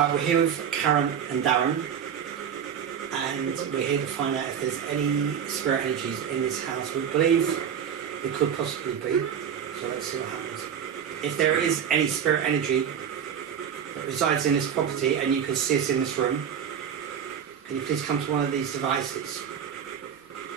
Right, we're here with Karen and Darren, and we're here to find out if there's any spirit energies in this house. We believe there could possibly be, so let's see what happens. If there is any spirit energy that resides in this property and you can see us in this room, can you please come to one of these devices?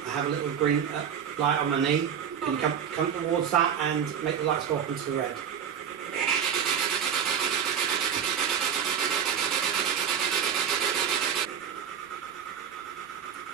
I have a little green uh, light on my knee. Can you come, come towards that and make the lights go up into the red?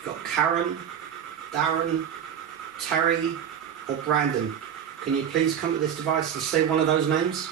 got Karen, Darren, Terry, or Brandon. Can you please come to this device and say one of those names?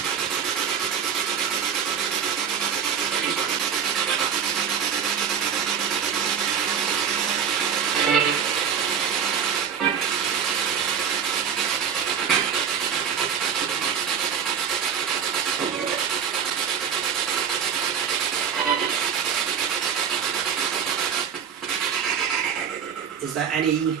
Any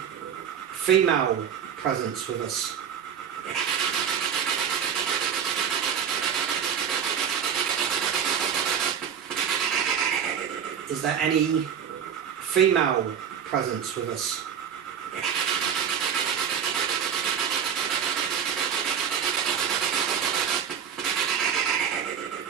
female presence with us? Is there any female presence with us?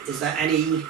Is there any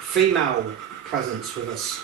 female presence with us?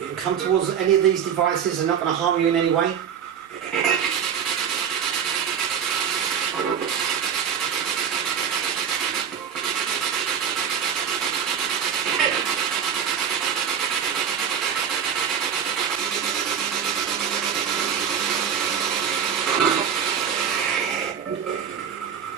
You can come towards any of these devices, they're not going to harm you in any way.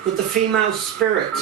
With the female spirit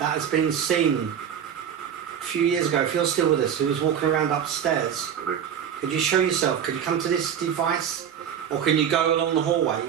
that has been seen a few years ago, if you're still with us, who was walking around upstairs, could you show yourself? Could you come to this device? Or can you go along the hallway?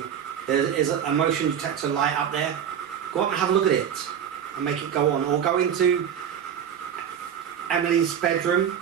There is a motion detector light up there. Go up and have a look at it and make it go on. Or go into Emily's bedroom.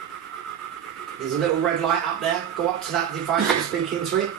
There's a little red light up there. Go up to that device and speak into it.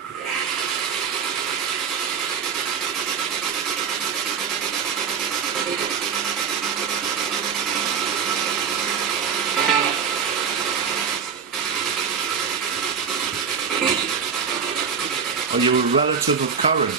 Are you a relative of Karen?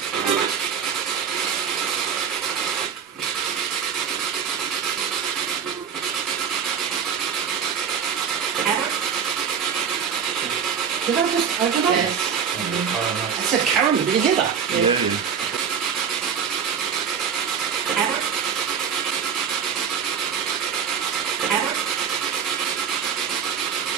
Did I just. I don't know. I said Karen, did you hear that? Yeah.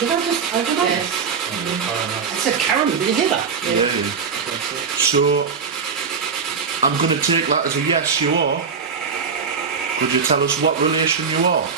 Did I just. I don't know. I said Karen, did you hear that? Yeah. So, I'm going to take that as a yes, you are. Could you tell us what relation you are?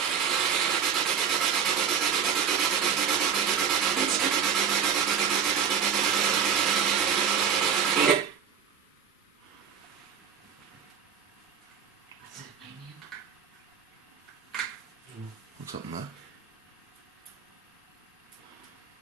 What's happened there?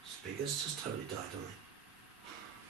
Speakers just totally died on me.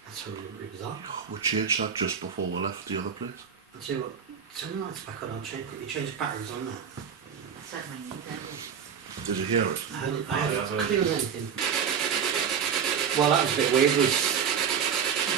That's really bizarre. We changed that just before we left the other place. I'll tell you what, turn the lights back on, I'll change, quickly change the batteries on that. Did you hear it? I heard it, I haven't clear as anything. Well, that was a bit weird, was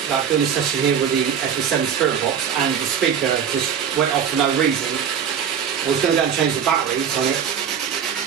like doing a session here with the FS7 Spirit Box and the speaker just went off for no reason. I was going to go and change the batteries on it,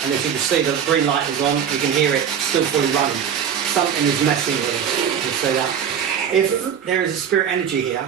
and if you can see the green light is on, you can hear it still fully running. Something is messing with it, let's say that if there is a spirit energy here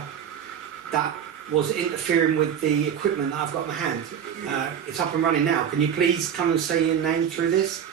that was interfering with the equipment that I've got in my hand, uh, it's up and running now. Can you please come and say your name through this?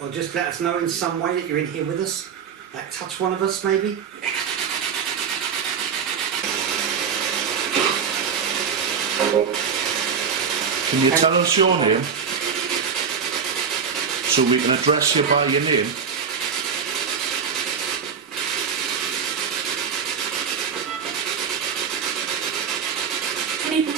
Or just let us know in some way that you're in here with us? Like touch one of us maybe? Can you tell us your name? So we can address you by your name?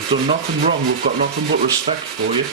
You've done nothing wrong, we've got nothing but respect for you.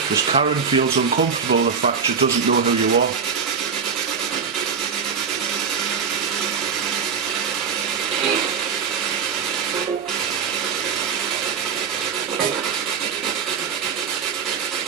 Because Karen feels uncomfortable the fact she doesn't know who you are.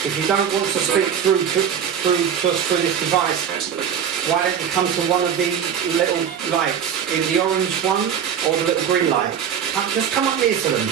If you don't want to speak through to, through us through this device, why don't you come to one of the little lights, either the orange one or the little green light? Come- Just come up near to them.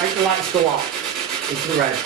Make the lights go up into the red.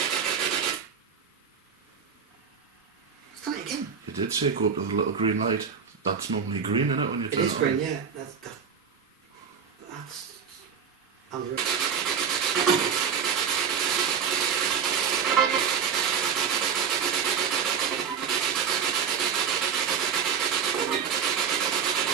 Start it again. You did say go up to the little green light. That's normally green, isn't it, when you It turn is on? green, yeah. That's, that, that's unreal.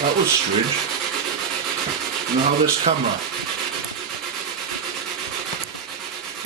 That was strange. Now this camera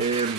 um,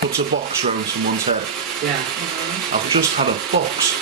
puts a box around someone's head? Yeah. I've just had a box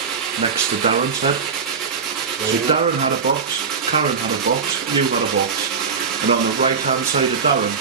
next to Darren's head. So Darren had a box, Karen had a box, you had a box, and on the right hand side of Darren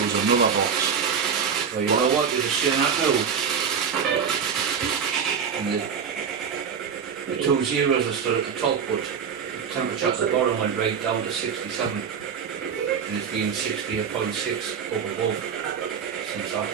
was another box. Well, you know what? You're just seeing that now. And the, the two zeros are still at the top, but the temperature at the bottom went right down to 67. And it's been 68.6 up above since that.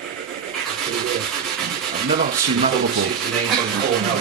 I've never seen that before. 69.4 now.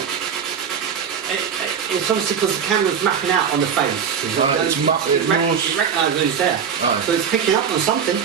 It, it- it's obviously because the camera's mapping out on the face. It, Right, it's ma- it rec- knows- it recognises who's there. Aye. So it's picking up on something.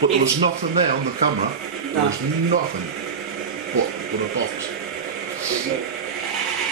But there was nothing there on the camera. There No. was nothing but, but a box.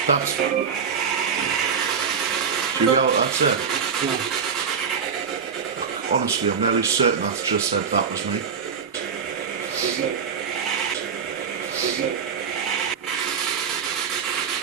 That's. You know, that's it. Yeah. Honestly, I'm nearly certain that's just said that was me.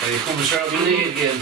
Are you coming straight up in there again?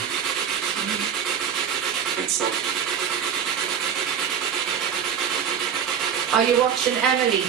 Are you watching Emily?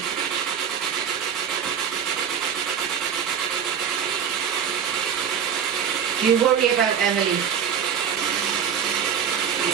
Do you worry about Emily? Do-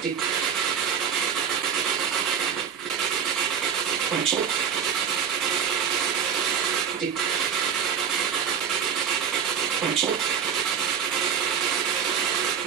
Do-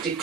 Do-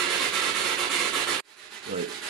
Right.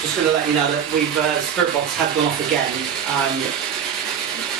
Just going to let you know that we've uh, spirit box had gone off again, and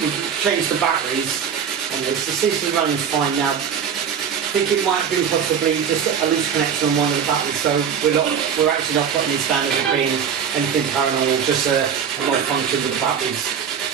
we've changed the batteries on this. The system's running fine now. I think it might have been possibly just a loose connection on one of the batteries, so we're not we're actually not putting this down as being anything paranormal, just a, a malfunction with the batteries.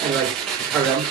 Anyway, carry on.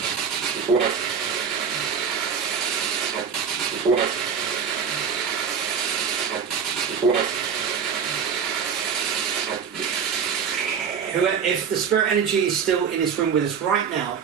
If the spirit energy is still in this room with us right now,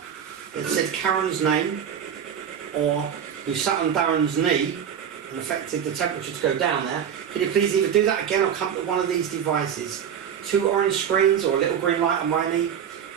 it said Karen's name, or who sat on Darren's knee and affected the temperature to go down there, can you please either do that again or come to one of these devices? Two orange screens or a little green light on my knee?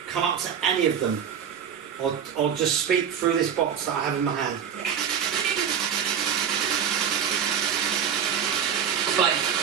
Come up to any of them. Or, or just speak through this box that I have in my hand. Fine.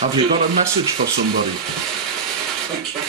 Have you got a message for somebody? Thank you.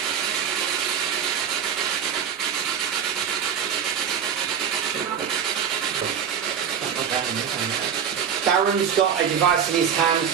Darren's got a device in his hand.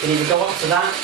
Can either go up to that,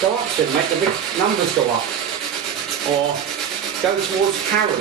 go up to it, make the big numbers go up, or go towards Karen.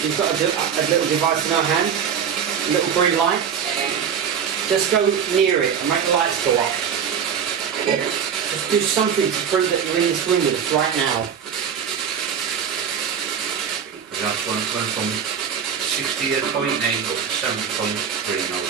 She's got a, a little device in her hand, a little green light. Just go near it and make the lights go up. Just do something to prove that you're in this room with us right now. That's one went from sixty-eight point nine up to seventy point three now.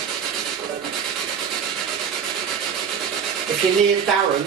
If you're near Darren,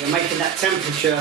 you're making that temperature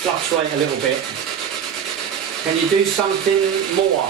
fluctuate a little bit. Can you do something more?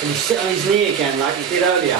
Can you sit on his knee again like you did earlier?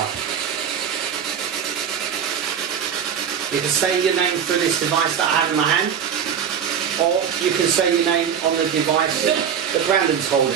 You can say your name through this device that I have in my hand, or you can say your name on the device that Brandon's holding.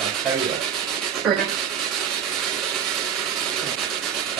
I'll tell you, Burger,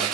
I'll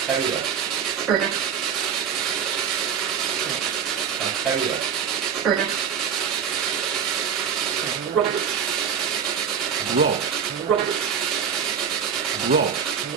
tell you,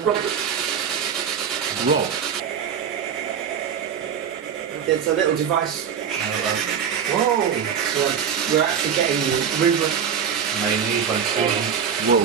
burger, I'll tell you. burger, Rob. Rob. Rob. A little device. Whoa! So we're actually getting movement. My knees went through. Whoa.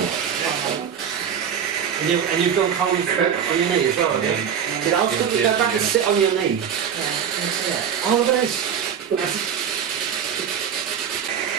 And, you, and you've gone cold on your knee as well, have you? Did I ask you to go back and sit on your knee? Oh, look at this.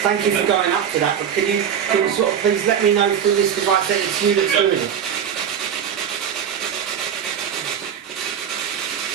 Thank you for going up to that, but can you, can you sort of please let me know through this device that it's you that's doing it?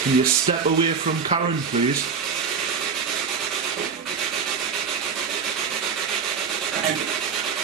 Can you step away from Karen, please?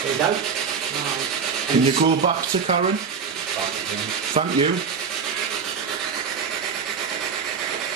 There you go. Can you go back to Karen? Thank you.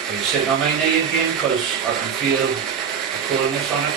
Are you sitting on my knee again? Because I can feel the coolness on it.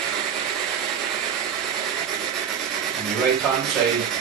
On the right hand side.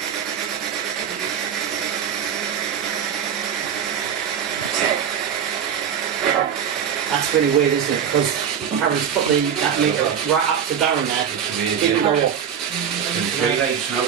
That's really weird, isn't it? Because Karen's put the, that meter right up to Darren there. It didn't go off. There's three lights now.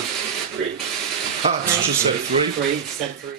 Ah, it's just said three. Three, said three.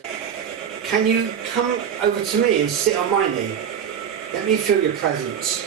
Can you come over to me and sit on my knee? Let me feel your presence.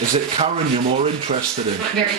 Is it Karen you're more interested in? very,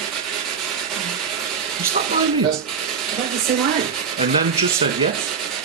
Stop by me. I'd like to see mine. And then just said yes.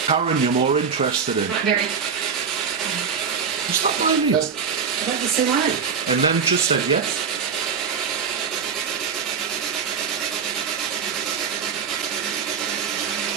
Karen you're more interested in. very, Stop by me. I'd like to see mine. And then just said yes.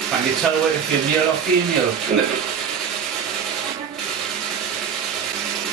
Can you tell if you're male or female?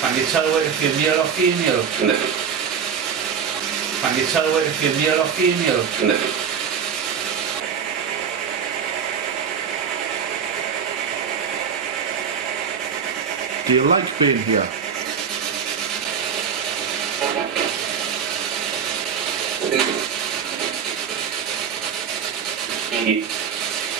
Can you tell if you're male or female? Can you tell if you're male or female? Do you like being here?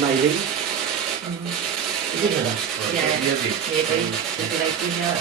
Maybe. You did hear that? yeah, Maybe. maybe, would you like to know,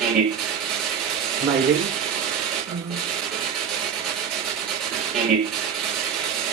maybe, Maybe.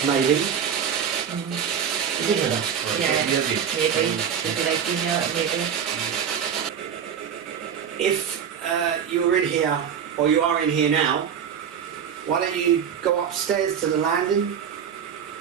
Maybe. You did hear that? yeah, Maybe. maybe, would you like to know, maybe, If uh, you're in here, or you are in here now, why don't you go upstairs to the landing?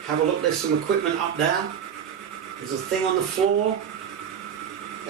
Have a look, there's some equipment up there. There's a thing on the floor.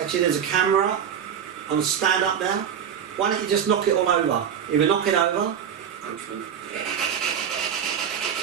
Actually, there's a camera on a stand up there. Why don't you just knock it all over? Either knock it over,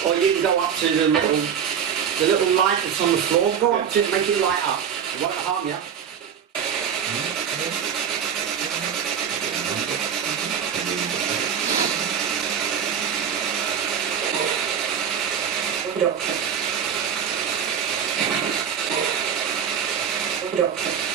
or you can go up to the little, the little light that's on the floor. Go up to it, make it light up. It won't harm you. doctor.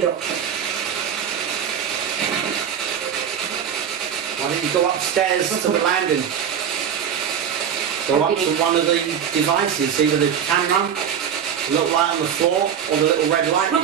Doctor. Why don't you go upstairs to the landing? Go up to one of the devices, either the camera, the little light on the floor, or the little red light. Did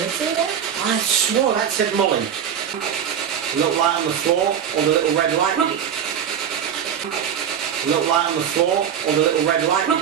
it say that? I swore that said Molly. The little light on the floor, or the little red light. The little light on the floor, or the little red light. Did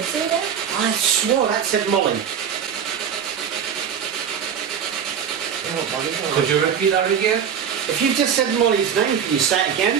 it say that? I swore that said Molly. You know what Molly does? Could you repeat that again? If you just said Molly's name, can you say it again?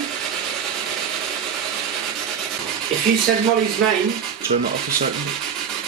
If you said Molly's name, Turn that off a second.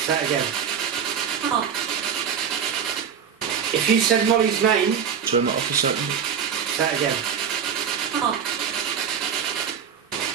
say it again. If you said Molly's name, Turn that off a second. say it again.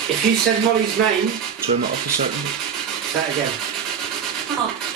If you said Molly's name, Turn that off a second. say it again.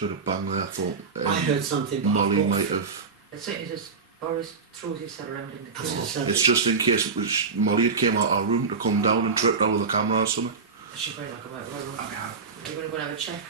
Should have banged there. I thought um, I heard something, but Molly thought- might have. As soon as it's Boris throws his head around in the I was corner. It's just in case it was Molly had came out of our room to come down and tripped over the camera or something. She's very like a right road. You're going to go and have a check.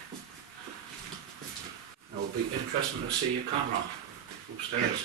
It would be interesting to see your camera upstairs.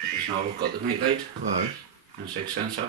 Because now we've got the night light Aye. and six sensor.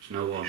There's no one.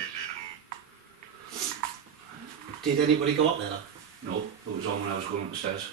Did anybody go up there? No, it was on when I was going up the stairs.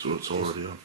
So it's already on.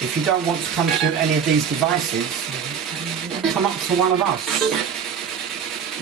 If you don't want to come to any of these devices, come up to one of us.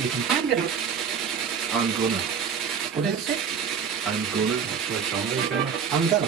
You can. I'm going to... I'm gonna. What is it? I'm gonna. Which one is it? I'm gonna.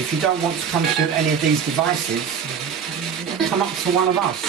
If you don't want to come to any of these devices, come up to one of us.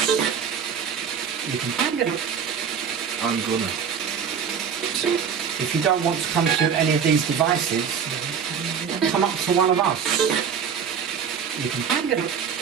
You can. I'm going to... I'm gonna. If you don't want to come to any of these devices, come up to one of us. You can. I'm going to...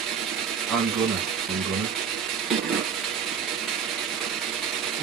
I'm gonna. I'm gonna.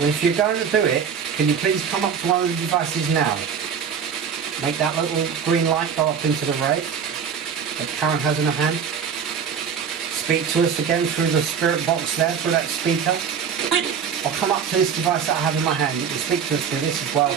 Well, if you're going to do it, can you please come up to one of the devices now? Make that little green light go up into the red that Karen has in her hand. Speak to us again through the spirit box there, through that speaker. I'll come up to this device that I have in my hand. You can speak to us through this as well.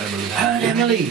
Emily. Helen Emily!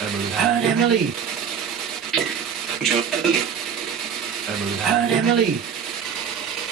Emily. Helen Emily! Emily. Helen Emily!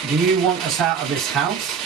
Do you want us out of this house?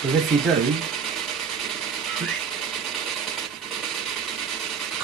Because if you do,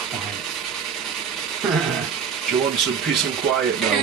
quiet. Do you want some peace and quiet now?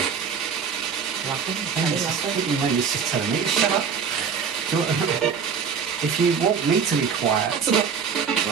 You know, you're just telling me to shut up. Do you- If you want me to be quiet,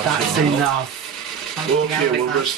that's enough. Okay, we'll, res-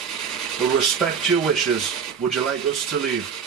we'll respect your wishes. Would you like us to leave?